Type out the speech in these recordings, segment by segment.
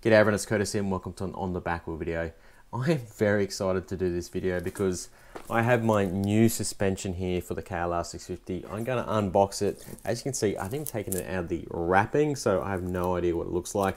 G'day everyone, it's Curtis here and welcome to an On The Back Wheel video. I am very excited to do this video because I have my new suspension here for the KLR 650. I'm going to unbox it. As you can see, I've even taken it out of the wrapping, so I have no idea what it looks like.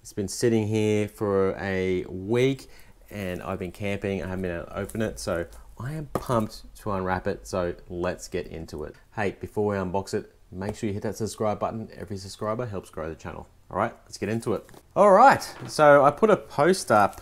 It's been sitting here for a week and I've been camping. I haven't been able to open it, so I am pumped to unwrap it, so let's get into it. Hey, before we unbox it, make sure you hit that subscribe button. Every subscriber helps grow the channel. All right, let's get into it. All right, so I put a post up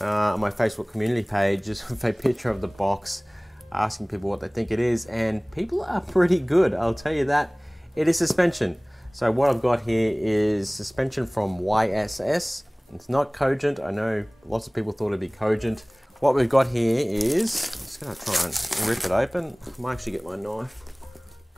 uh, on my Facebook community page just with a picture of the box, asking people what they think it is, and people are pretty good, I'll tell you that. It is suspension. So what I've got here is suspension from YSS. It's not Cogent. I know lots of people thought it'd be Cogent. What we've got here is, I'm just gonna try and rip it open. I might actually get my knife.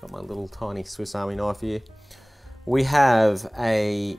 Got my little tiny Swiss Army knife here we have a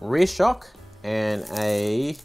rear shock and a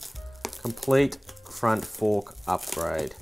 complete front fork upgrade.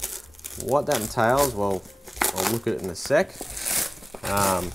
What that entails, well, I'll look at it in a sec. Um,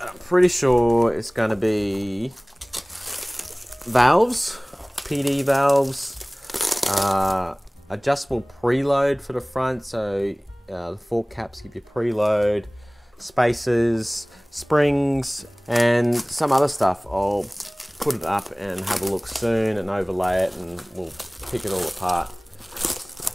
I'm pretty sure it's going to be valves, PD valves, uh, adjustable preload for the front, so uh, the fork caps give you preload, spacers, springs, and some other stuff. I'll put it up and have a look soon and overlay it and we'll pick it all apart.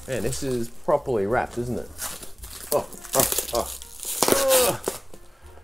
Man, this is properly wrapped, isn't it? Oh, oh,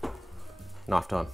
oh. Knife time.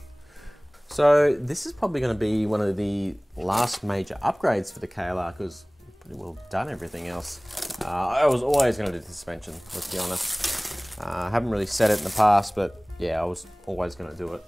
So this is probably going to be one of the last major upgrades for the KLR because pretty well done everything else. Uh, I was always going to do the suspension, let's be honest. Uh, I haven't really said it in the past, but yeah, I was always going to do it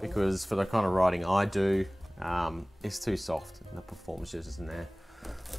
because for the kind of riding I do, um, it's too soft and the performance just isn't there.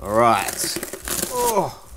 All right. Oh.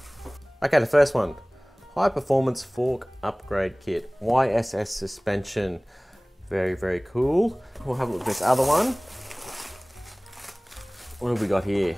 Okay, the first one. High Performance Fork Upgrade Kit. YSS suspension. Very, very cool. We'll have a look at this other one. What have we got here?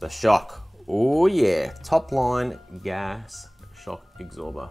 The shock. Oh yeah, top line gas shock absorber.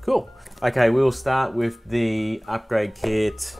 Cool. Okay, we'll start with the upgrade kit.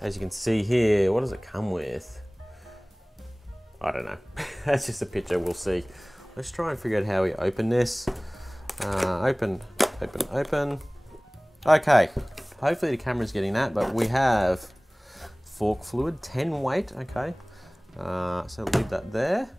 As you can see here, what does it come with? I don't know. That's just a picture, we'll see. Let's try and figure out how we open this. Uh, open, open, open. Okay, hopefully the camera's getting that, but we have fork fluid, 10 weight, okay. Uh, so leave that there.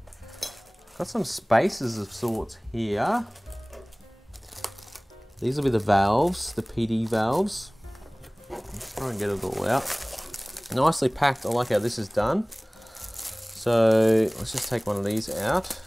Got some spaces of sorts here. These will be the valves, the PD valves. Let's try and get it all out. Nicely packed, I like how this is done. So let's just take one of these out.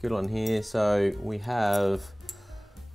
Good one here. So we have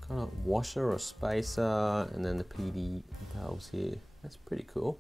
kind of washer or spacer and then the PD valves here. That's pretty cool.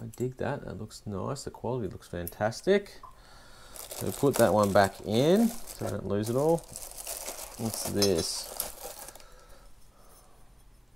I dig that, that looks nice. The quality looks fantastic. So put that one back in so I don't lose it all. What's this?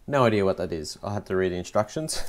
No idea what that is. I'll have to read the instructions.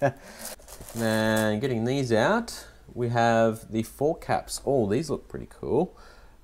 then getting these out, we have the fork caps. Oh, these look pretty cool.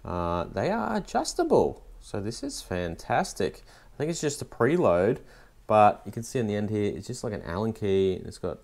Uh, they are adjustable. So this is fantastic. I think it's just a preload, but you can see on the end here, it's just like an Allen key. It's got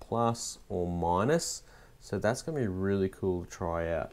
plus or minus. So that's gonna be really cool to try out.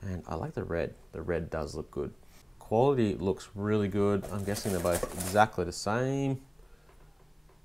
And I like the red. The red does look good. Quality looks really good. I'm guessing they're both exactly the same.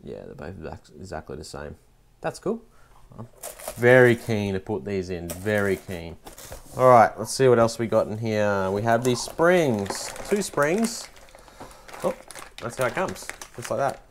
Yeah, they're both exactly the same. That's cool. I'm very keen to put these in, very keen. All right, let's see what else we got in here. We have these springs, two springs. Oh, that's how it comes, just like that.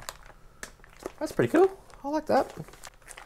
That's pretty cool, I like that.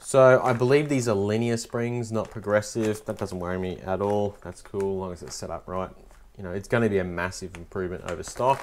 So I believe these are linear springs, not progressive. That doesn't worry me at all. That's cool, as long as it's set up right. You know, it's gonna be a massive improvement over stock.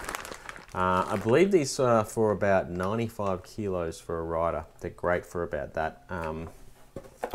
Uh, I believe these are for about 95 kilos for a rider. They're great for about that um,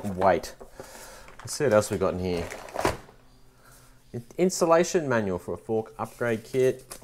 weight. Let's see what else we've got in here. Installation manual for a fork upgrade kit.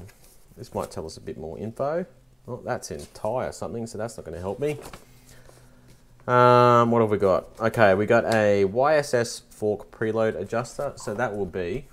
This might tell us a bit more info. Oh, that's in Thai or something, so that's not going to help me. Um, what have we got? Okay, we got a YSS fork preload adjuster. So that will be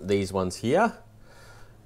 these ones here.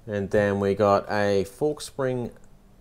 And then we got a fork spring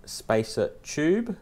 spacer tube,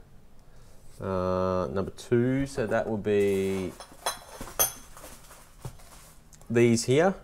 uh, number two. So that would be these here.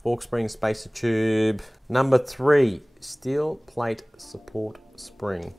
Fork spring spacer tube. Number three, steel plate support spring.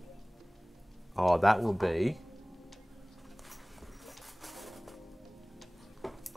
Oh, that will be,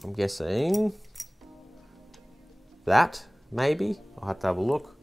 I'm guessing, that maybe. I'll have to have a look.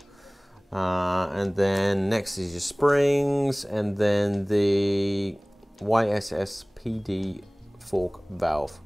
Uh, and then next is your springs, and then the YSSPD fork valve.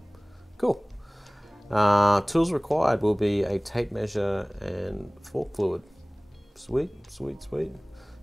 Cool. Uh, tools required will be a tape measure and fork fluid. Sweet, sweet, sweet.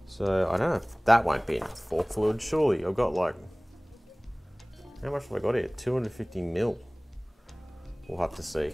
So I don't know if that won't be enough fork fluid. Surely I've got like, how much have I got here? 250 mil. We'll have to see.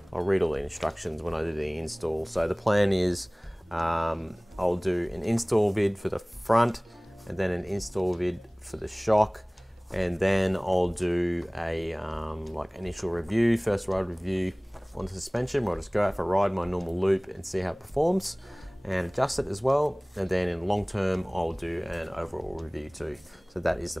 I'll read all the instructions when I do the install. So the plan is um, I'll do an install vid for the front and then an install vid for the shock and then I'll do a um, like initial review, first ride review on the suspension where I'll just go out for a ride my normal loop and see how it performs and adjust it as well and then in long term I'll do an overall review too. So that is the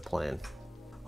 plan.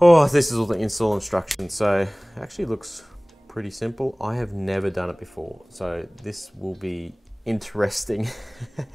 Oh, this is all the install instructions. So actually looks pretty simple. I have never done it before, so this will be interesting.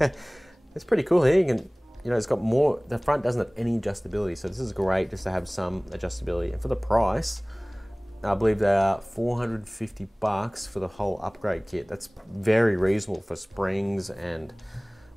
it's pretty cool here. You can, you know, it's got more, the front doesn't have any adjustability, so this is great just to have some adjustability. And for the price, I believe they are 450 bucks for the whole upgrade kit. That's very reasonable for springs and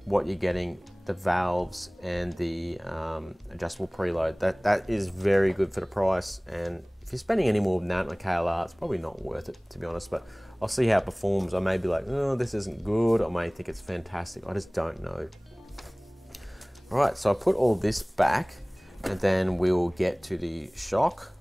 what you're getting, the valves and the um, adjustable preload. That That is very good for the price and if you're spending any more than that on a KLR, it's probably not worth it, to be honest, but I'll see how it performs. I may be like, oh, this isn't good. I may think it's fantastic. I just don't know. All right, so I put all this back and then we'll get to the shock.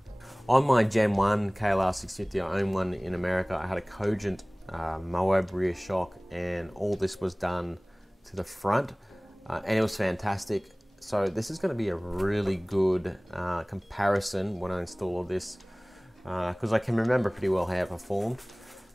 On my Gen 1 KLR 650, I own one in America. I had a Cogent uh, Moab rear shock and all this was done to the front uh, and it was fantastic. So this is going to be a really good uh, comparison when I install all this because uh, I can remember pretty well how it performed.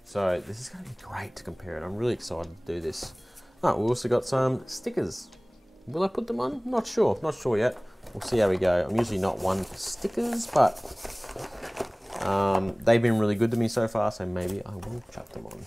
So this is going to be great to compare it. I'm really excited to do this. Oh, we also got some stickers. Will I put them on? Not sure, not sure yet. We'll see how we go. I'm usually not one for stickers, but um, they've been really good to me so far, so maybe I will chuck them on.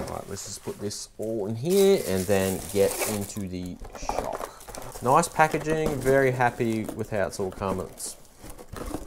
All right, let's just put this all in here and then get into the shock. Nice packaging, very happy with how it's all come. It's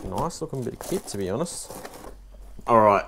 nice looking bit of kit to be honest. All right,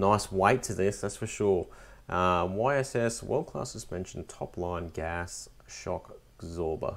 nice weight to this, that's for sure. Uh, YSS, world-class suspension, top line gas, shock absorber.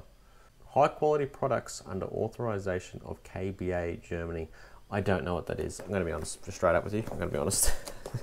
High quality products under authorization of KBA Germany. I don't know what that is. I'm going to be honest, just straight up with you. I'm going to be honest.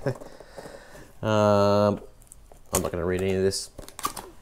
um, I'm not going to read any of this.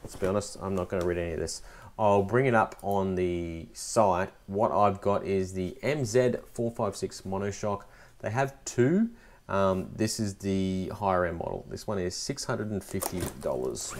Let's be honest, I'm not going to read any of this. I'll bring it up on the site. What I've got is the MZ456 Monoshock. They have two. Um, this is the higher end model. This one is $650.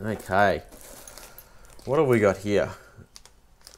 Okay. What have we got here?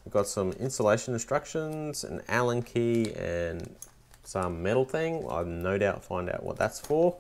We've got some installation instructions, an Allen key, and some metal thing. I'll no doubt find out what that's for.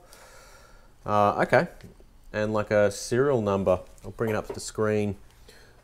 Uh, okay, and like a serial number. I'll bring it up to the screen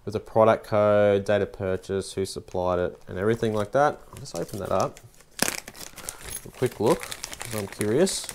with a product code, date of purchase, who supplied it, and everything like that. I'll just open that up. A quick look, I'm curious.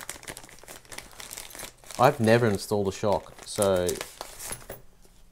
I've never installed a shock, so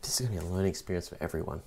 this is to be a learning experience for everyone.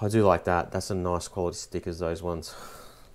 I do like that. That's a nice quality stickers, those ones.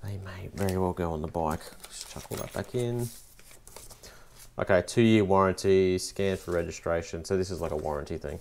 They may very well go on the bike. Just chuck all that back in. Okay, two year warranty, scan for registration. So this is like a warranty thing.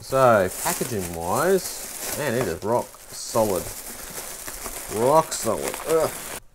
So packaging wise, man, it is rock solid. Rock solid. Ugh.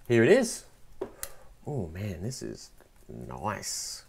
Here it is. Oh man, this is nice.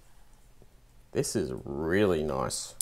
This is really nice.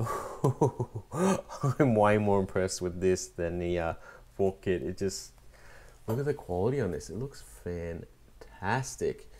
I'm way more impressed with this than the uh, fork kit. It just Look at the quality on this. It looks fantastic.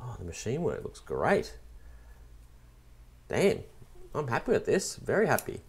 Oh, the machine work looks great. Damn, I'm happy with this. Very happy.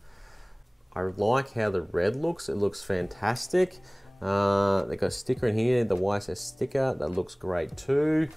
I like how the red looks. It looks fantastic. Uh, they got a sticker in here, the YSS sticker. That looks great too.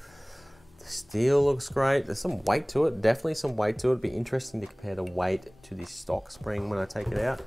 The steel looks great. There's some weight to it. Definitely some weight to it. It'd be interesting to compare the weight to the stock spring when I take it out.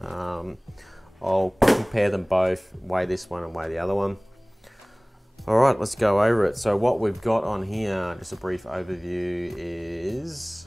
Um, I'll compare them both, weigh this one and weigh the other one. All right, let's go over it. So what we've got on here, just a brief overview, is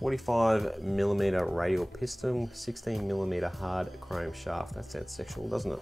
45 millimeter radial piston, 16 millimeter hard chrome shaft. That sounds sexual, doesn't it?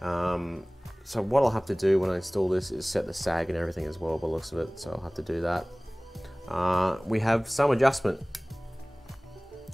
Um, so what I'll have to do when I install this is set the sag and everything as well by the looks of it. So I'll have to do that. Uh, we have some adjustment.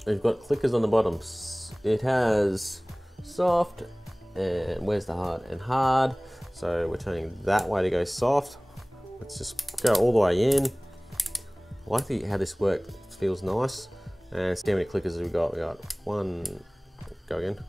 We've got clickers on the bottoms. It has soft and where's the hard and hard so we're turning that way to go soft. Let's just go all the way in. I like the, how this works, it feels nice. And see how many clickers we got? We got one, go again.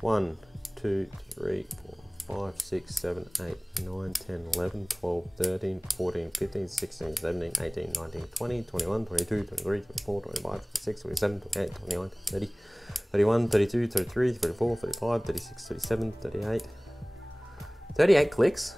One, two, three, four, five, six, seven, eight, nine, 10, 11, 12, 13, 14, 15, 16, 17, 18, 19, 20, 21, 22, 23, 24, 25, 26, 27, 28, 29, 30, 31, 32, 33, 34, 35, 36, 37, 38, 38 clicks?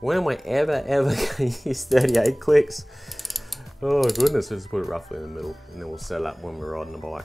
When am I ever, ever going to use 38 clicks? Oh goodness, let's put it roughly in the middle and then we'll set up when we're riding the bike.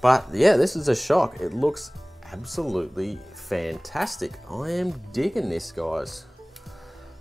But yeah, this is a shock. It looks absolutely fantastic. I am digging this, guys.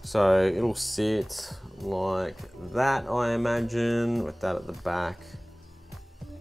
So it'll sit like that, I imagine, with that at the back.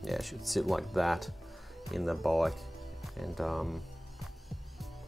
Yeah, it should sit like that in the bike. And um,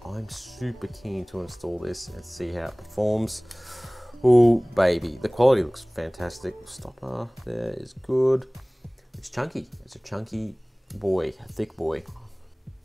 I'm super keen to install this and see how it performs. Oh baby, the quality looks fantastic. Stopper there is good. It's chunky, it's a chunky boy, a thick boy.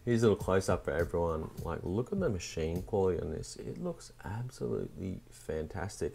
Here's a little close up for everyone. Like look at the machine quality on this. It looks absolutely fantastic.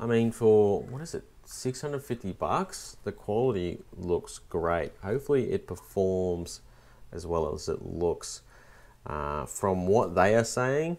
I mean for, what is it, 650 bucks? The quality looks great. Hopefully it performs as well as it looks. Uh, from what they are saying,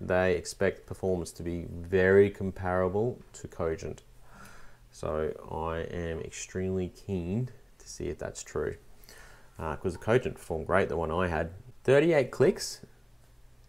they expect performance to be very comparable to Cogent. So I am extremely keen to see if that's true. Because uh, the Cogent performed great, the one I had. 38 clicks,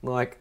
like,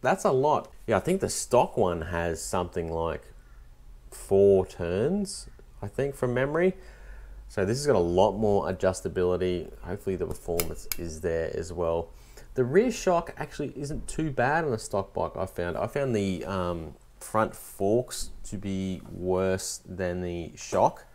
that's a lot. Yeah, I think the stock one has something like four turns, I think, from memory. So this has got a lot more adjustability. Hopefully the performance is there as well. The rear shock actually isn't too bad on a stock bike I found. I found the um, front forks to be worse than the shock.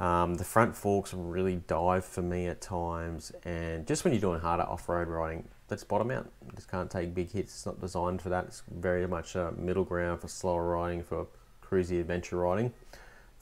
Um, the front forks really dive for me at times and just when you're doing harder off-road riding, let's bottom out. Just can't take big hits. It's not designed for that. It's very much a middle ground for slower riding, for cruisy adventure riding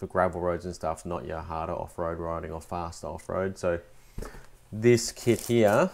for gravel roads and stuff, not your harder off-road riding or faster off-road. So this kit here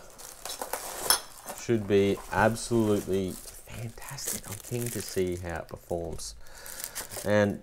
should be absolutely fantastic. I'm keen to see how it performs. And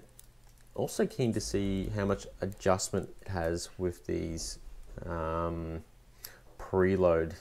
also keen to see how much adjustment it has with these um, preload,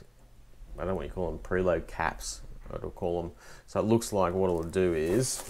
I don't know what you call them, preload caps, I'll call them. So it looks like what it'll do is,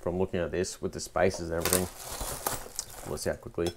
from looking at this with the spaces and everything, let's see how quickly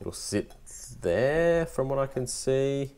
it'll sit there from what I can see.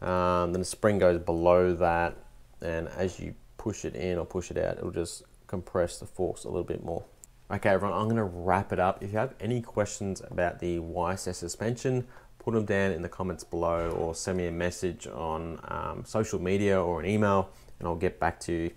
Um, then the spring goes below that and as you push it in or push it out, it'll just compress the forks a little bit more. Okay everyone, I'm going to wrap it up. If you have any questions about the YSS suspension, put them down in the comments below or send me a message on um, social media or an email and I'll get back to you.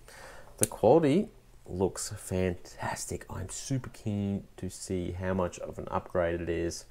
The quality looks fantastic. I'm super keen to see how much of an upgrade it is.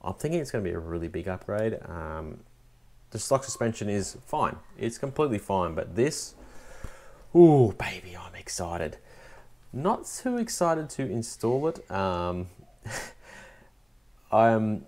I'm thinking it's going to be a really big upgrade. Um, the stock suspension is fine. It's completely fine, but this, ooh, baby, I'm excited. Not too excited to install it. Um, I'm,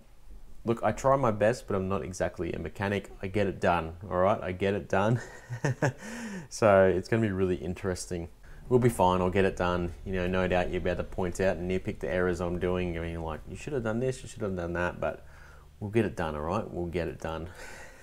look, I try my best, but I'm not exactly a mechanic. I get it done, all right? I get it done. so it's going to be really interesting we'll be fine. I'll get it done. You know, no doubt you'll be able to point out and nitpick the errors I'm doing. I mean, like, you should have done this, you should have done that, but we'll get it done, all right? We'll get it done.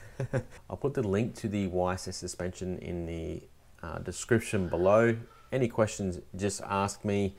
I'll put the link to the YSS suspension in the uh, description below. Any questions, just ask me.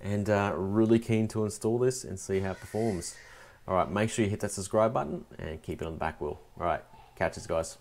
And uh, really keen to install this and see how it performs. All right, make sure you hit that subscribe button and keep it on the back wheel. All right, catch us, guys.